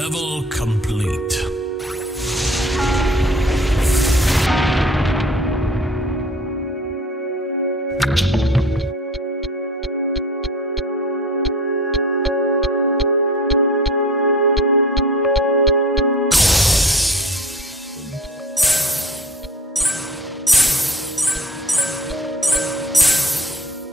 Level complete.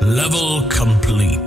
Level complete.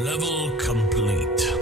Level complete.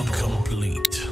Job complete.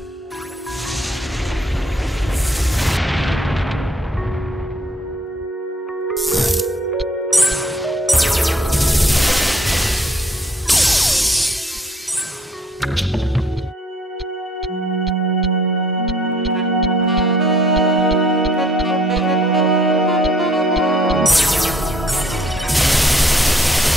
Thank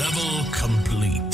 Level complete.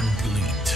and.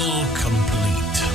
Complete.